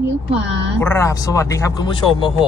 เลี้ยวขวากราบสวัสดีครับคุณผู้ชมโอ้โห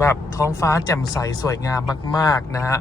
แบบท้องฟ้าแจ่มใสสวยงามมาก ๆ นะฮะ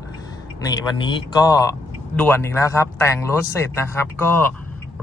นี่วันนี้ก็ด่วนอีกแล้วครับ แต่งรถเสร็จนะครับ ก็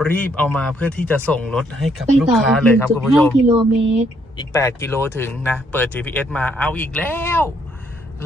รีบเอามาเพื่อที่จะส่งรถให้กับไปลูกต่อค้าอีกเลยครับคุณผู้ชม 1.5กิโลเมตร อีก 8 กิโลถึงนะ เปิด GPS มาเอาอีกแล้ว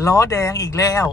ล้อแดงอีกแล้ว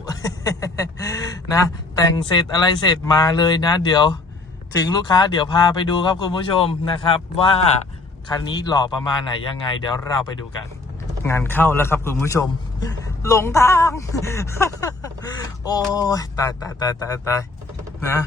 นะ แต่งเสร็จอะไรเสร็จมาเลยนะ เดี๋ยว ถึงลูกค้าเดี๋ยวพาไปดูครับคุณผู้ชมนะครับว่า คันนี้หล่อประมาณไหนยังไง เดี๋ยวเราไปดูกัน งานเข้าแล้วครับคุณผู้ชม หลงทาง โอ้ยตายตายตายตายตายนะ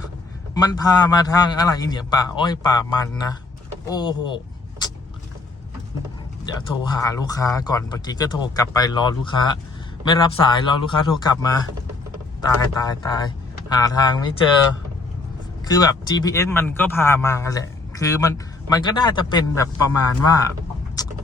มันพามาทางอะไรเนี่ยป่าอ้อยป่ามันนะ โอ้โหเดี๋ยวโทรหาลูกค้าก่อนเมื่อกี้ก็โทรกลับไปรอลูกค้า ไม่รับสายรอลูกค้าโทรกลับมา ตายตายตายหาทางไม่เจอ คือแบบ GPS มันก็พามาแหละ คือมัน มันก็น่าจะเป็นแบบประมาณว่า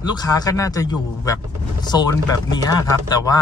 ลูกค้าก็น่าจะอยู่แบบโซนแบบนี้ครับ แต่ว่า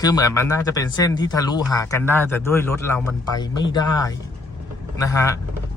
คือเหมือนมันน่าจะเป็นเส้นที่ทะลุหากันได้ แต่ด้วยรถเรามันไปไม่ได้นะฮะ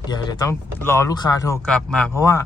เดี๋ยวเดี๋ยวต้องรอลูกค้าโทรกลับมา เพราะว่า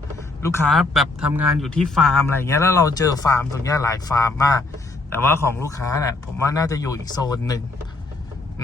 ลูกค้าแบบทำงานอยู่ที่ฟาร์มอะไรเงี้ยแล้วเราเจอฟาร์มตรงเนี้ยหลายฟาร์มมาก แต่ว่าของลูกค้าเนี่ยผมว่าน่าจะอยู่อีกโซนหนึ่ง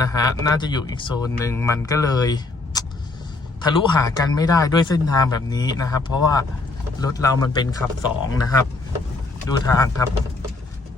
นะฮะน่าจะอยู่อีกโซนหนึ่งมันก็เลย ทะลุหากันไม่ได้ด้วยเส้นทางแบบนี้นะครับ เพราะว่ารถเรามันเป็นขับสองนะครับ ดูทางครับ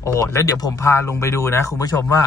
โอ้แล้วเดี๋ยวผมพาลงไปดูนะคุณผู้ชมว่า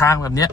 ทางแบบเนี้ย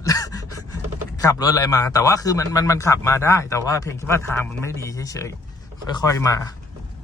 ขับรถอะไรมา แต่ว่าคือมันมันมันขับมาได้ แต่ว่าเพียงแค่ว่าทางมันไม่ดีเฉยๆค่อยๆมา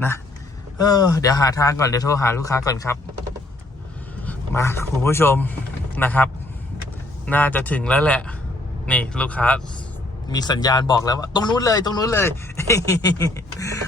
นะเออเดี๋ยวหาทางก่อนเดี๋ยวโทรหาลูกค้าก่อนครับ มาคุณผู้ชมนะครับ น่าจะถึงแล้วแหละ นี่ลูกค้า มีสัญญาณบอกแล้วว่าตรงนู้นเลยตรงนู้นเลย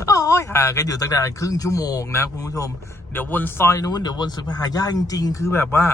โอ้ยหากันอยู่ตั้งนานครึ่งชั่วโมงนะคุณผู้ชม เดี๋ยววนซอยนู้นเดี๋ยววนสุดไปหายากจริง ๆ คือแบบว่า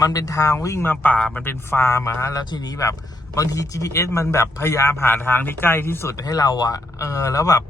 มันเป็นทางวิ่งมาป่ามันเป็นฟาร์มอะแล้วทีนี้แบบบางที GPS มันแบบพยายามหาทางที่ใกล้ที่สุดให้เราอะเออ แล้วแบบ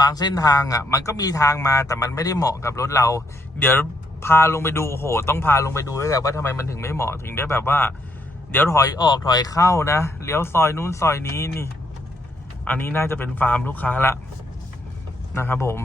บางเส้นทางอะมันก็มีทางมาแต่มันไม่ได้เหมาะกับรถเรา เดี๋ยวพาลงไปดูโห ต้องพาลงไปดูด้วยแหละว่าทำไมมันถึงไม่เหมาะถึงได้แบบว่า เดี๋ยวถอยออกถอยเข้านะเลี้ยวซอยนู้นซอยนี้นี่ อันนี้น่าจะเป็นฟาร์มลูกค้าละนะครับผม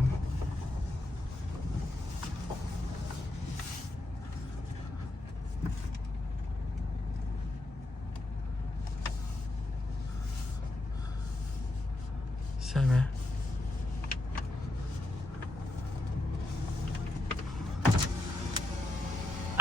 ใช่ไหม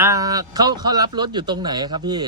อ่าเขาเขารับรถอยู่ตรงไหนครับพี่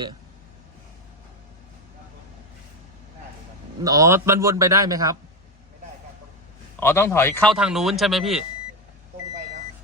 อ๋อ มันวนไปได้ไหมครับอ๋อ ต้องถอยเข้าทางนู้นใช่ไหมพี่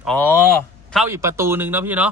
อ๋อ เข้าอีกประตูหนึ่งนะพี่เนาะ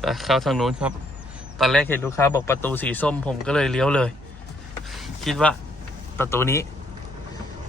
ไปเข้าทางนู้นครับ ตอนแรกเห็นลูกค้าบอกประตูสีส้มผมก็เลยเลี้ยวเลย คิดว่า ประตูนี้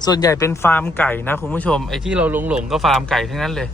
ส่วนใหญ่เป็นฟาร์มไก่นะคุณผู้ชมไอ้ที่เราหลงหลงๆก็ฟาร์มไก่ทั้งนั้นเลย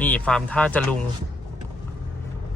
นี่ฟาร์มท่าจะลุง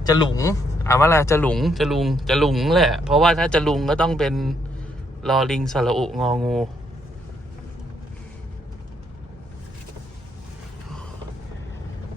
จะหลุงอ่าว่าอะไรจะหลุงจะลุงจะหลุงแหละ เพราะว่าถ้าจะลุงก็ต้องเป็นลอลิงสระอุงองู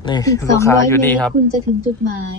นี่อีกลูกค้าอยู่นี่ครับ คุณจะถึงจุดหมาย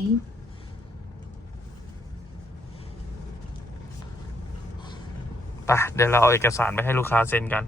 ปเดี๋ยวเราเอาเอกสารไปให้ลูกค้าเซ็นกัน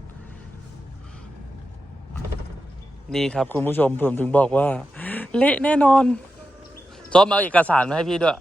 นี่ครับคุณผู้ชมผมถึงบอกว่า เละแน่นอนซ้อมเอาเอกสารมาให้พี่ด้วย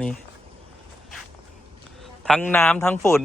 นี่ ทั้งน้ำทั้งฝุ่น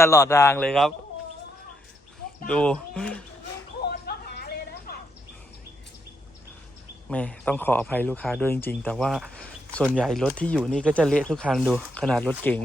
ตลอดทางเลยครับ ดูแม่ต้องขออภัยลูกค้าด้วยจริง ๆ แต่ว่าส่วนใหญ่รถที่อยู่นี่ก็จะเละทุกคันดู ขนาดรถเก๋ง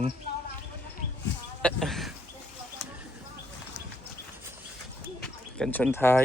กันชนท้าย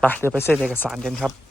ไปเดี๋ยวไปเซ็นเอกสารกันครับ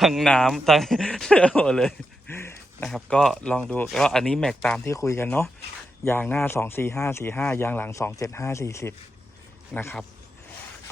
ทั้งน้ำทั้งเสื้อหมดเลยนะครับ ก็ลองดูก็อันนี้แม็กตามที่คุยกันเนาะยางหน้าสองสี่ห้าสี่ห้ายางหลังสองเจ็ดห้าสี่สิบนะครับ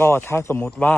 ก็ถ้าสมมุติว่า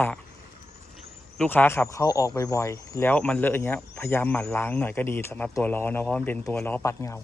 ลูกค้าขับเข้าออกบ่อยๆ แล้วมันเลอะอย่างเงี้ย พยายามหมั่นล้างหน่อยก็ดีสำหรับตัวล้อเนะเพราะมันเป็นตัวล้อปัดเงา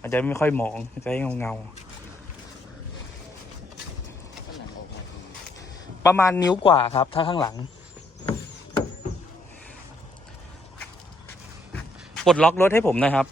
มันจะไม่ค่อยหมองจะให้เงาเงา ประมาณนิ้วกว่าครับ ถ้าข้างหลัง ปลดล็อกรถให้ผมนะครับ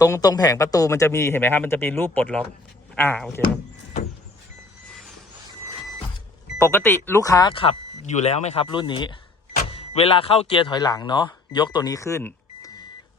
ตรงตรงแผงประตูมันจะมีเห็นไหมครับมันจะมีรูปปลดล็อก อ่าโอเคครับ ปกติลูกค้าขับอยู่แล้วไหมครับ รุ่นนี้ เวลาเข้าเกียร์ถอยหลังเนาะยกตัวนี้ขึ้น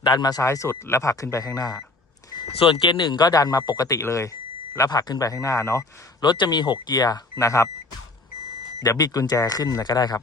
ดันมาซ้ายสุดแล้วผลักขึ้นไปข้างหน้า ส่วนเกียร์หนึ่งก็ดันมาปกติเลย แล้วผลักขึ้นไปข้างหน้าเนาะรถจะมีหกเกียร์นะครับ เดี๋ยวบิดกุญแจขึ้นเลยก็ได้ครับ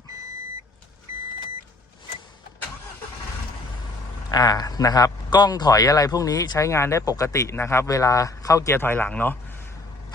อ่านะครับ กล้องถอยอะไรพวกนี้ใช้งานได้ปกตินะครับ เวลาเข้าเกียร์ถอยหลังเนาะ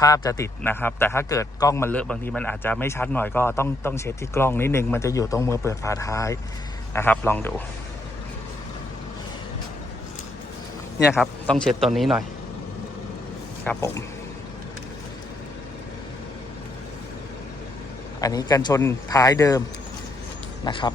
ภาพจะติดนะครับ แต่ถ้าเกิดกล้องมันเลอะบางทีมันอาจจะไม่ชัดหน่อยก็ต้องต้องเช็ดที่กล้องนิดนึงมันจะอยู่ตรงมือเปิดฝาท้ายนะครับ ลองดู เนี่ยครับต้องเช็ดตัวนี้หน่อย ครับผม อันนี้กันชนท้ายเดิมนะครับ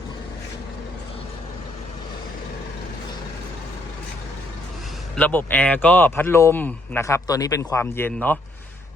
ระบบแอร์ก็พัดลมนะครับ ตัวนี้เป็นความเย็นเนาะ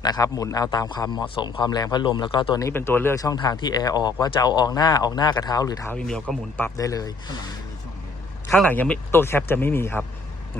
นะครับหมุนเอาตามความเหมาะสมความแรงพัดลม แล้วก็ตัวนี้เป็นตัวเลือกช่องทางที่แอร์ออกว่าจะเอาออกหน้าออกหน้ากับเท้าหรือเท้าอย่างเดียวก็หมุนปรับได้เลย ข้างหลังยังไม่ตัวแคปจะไม่มีครับ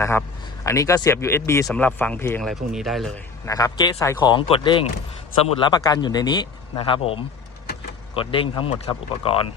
นะครับ อันนี้ก็เสียบ USB สำหรับฟังเพลงอะไรพวกนี้ได้เลยนะครับ เก๊ะใส่ของกดเด้ง สมุดรับประกันอยู่ในนี้นะครับผมกดเด้งทั้งหมดครับอุปกรณ์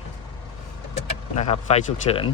นะครับ ไฟฉุกเฉิน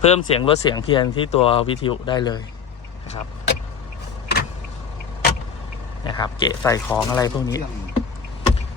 เพิ่มเสียงลดเสียงเพียงที่ตัววิทยุได้เลยนะครับนะครับเกะใส่ของอะไรพวกนี้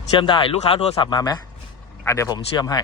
เชื่อมได้ลูกค้าโทรศัพท์มาไหมอะเดี๋ยวผมเชื่อมให้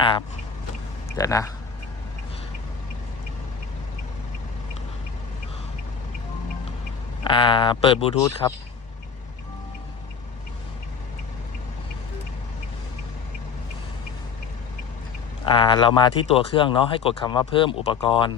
อ่าเดี๋ยวนะ อ่า เปิดบลูทูธครับ อ่าเรามาที่ตัวเครื่องเนาะให้กดคำว่าเพิ่มอุปกรณ์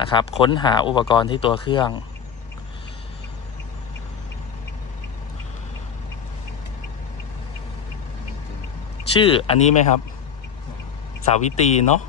นะครับ ค้นหาอุปกรณ์ที่ตัวเครื่อง ชื่ออันนี้ไหมครับ สาวิตรีเนาะ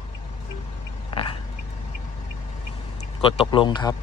ะกดตกลงครับ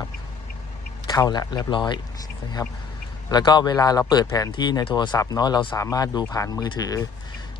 นะครับ เข้าแล้วเรียบร้อยนะครับ แล้วก็เวลาเราเปิดแผนที่ในโทรศัพท์เนาะเราสามารถดูผ่านมือถือ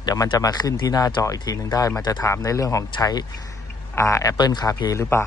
เดี๋ยวมันจะมาขึ้นที่หน้าจออีกทีหนึ่งได้ มันจะถามในเรื่องของใช้อ่า Apple CarPlay หรือเปล่า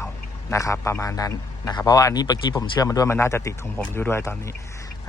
นะครับ ประมาณนั้นนะครับ เพราะว่าอันนี้เมื่อกี้ผมเชื่อมันด้วยมันน่าจะติดของผมอยู่ด้วยตอนนี้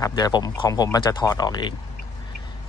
ครับ เดี๋ยวผมของผมมันจะถอดออกเอง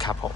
ครับผม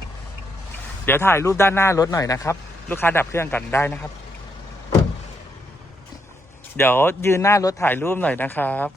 เดี๋ยวถ่ายรูปด้านหน้ารถหน่อยนะครับ ลูกค้าดับเครื่องกันได้นะครับ เดี๋ยวยืนหน้ารถถ่ายรูปหน่อยนะครับ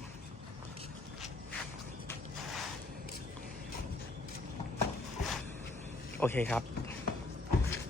โอเคครับ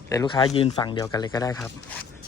เดี๋ยวลูกค้ายืนฝั่งเดียวกันเลยก็ได้ครับ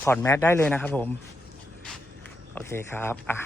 ถอดแมสได้เลยนะครับผม โอเคครับ อะ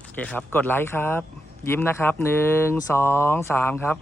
โอเคครับ กดไลค์ครับ ยิ้มนะครับ หนึ่ง สอง สามครับ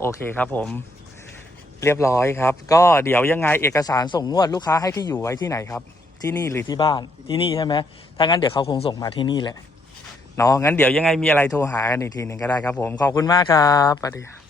โอเคครับผม เรียบร้อยครับ ก็เดี๋ยวยังไงเอกสารส่งงวดลูกค้าให้ที่อยู่ไว้ที่ไหนครับ ที่นี่หรือที่บ้านที่นี่ใช่ไหมถ้างั้นเดี๋ยวเขาคงส่งมาที่นี่แหละเนาะงั้นเดี๋ยวยังไงมีอะไรโทรหากันอีกทีหนึ่งก็ได้ครับผมขอบคุณมากครับสวัสดี